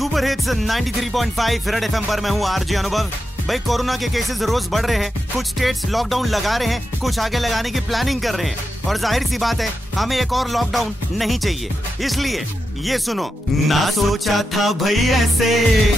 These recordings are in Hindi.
सुपर हिट्स 93.5 रेड एफएम पर मैं हूँ आरजे अनुभव। भाई, कोरोना के केसेस रोज बढ़ रहे हैं। कुछ स्टेट्स लॉकडाउन लगा रहे हैं, कुछ आगे लगाने की प्लानिंग कर रहे हैं। और ज़ाहिर सी बात है, हमें एक और लॉकडाउन नहीं चाहिए। इसलिए ये सुनो। ना सोचा था भाई ऐसे।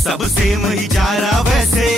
सबसे वही जा रहा वैसे।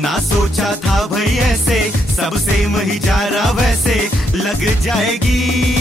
ना सोचा था भाई ऐसे। सबसे वही जा रहा वैसे। लग जाएगी।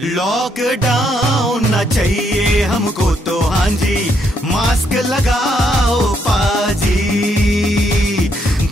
लॉकडाउन ना चाहिए हमको तो हाँ जी। मास्क लगाओ, पाजी।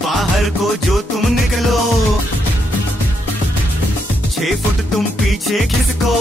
बाहर को जो तुम निकलो, छह फुट तुम पीछे खिसको।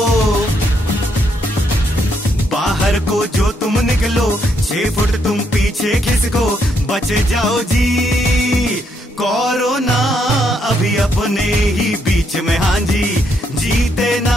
बाहर को जो तुम निकलो, छह फुट तुम पीछे खिसको। बच जाओ जी, कोरोना अभी अपने ही बीच में हाँ जी। जीते ना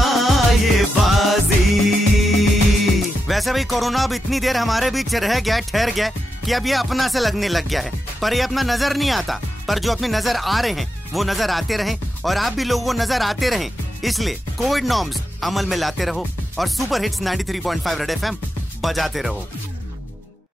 वैसे भाई कोरोना अब इतनी देर हमारे बीच रह गया, ठहर गया कि अब ये अपना से लगने लग गया है। पर ये अपना नज़र नहीं आता। पर जो अपनी नज़र आ रहे हैं, वो नज़र आते रहे और आप भी लोग वो नज़र आते रहे। इसलिए कोविड नॉर्म्स अमल में लाते रहो और सुपर हिट्स 93.5 रेड एफएम बजाते रहो।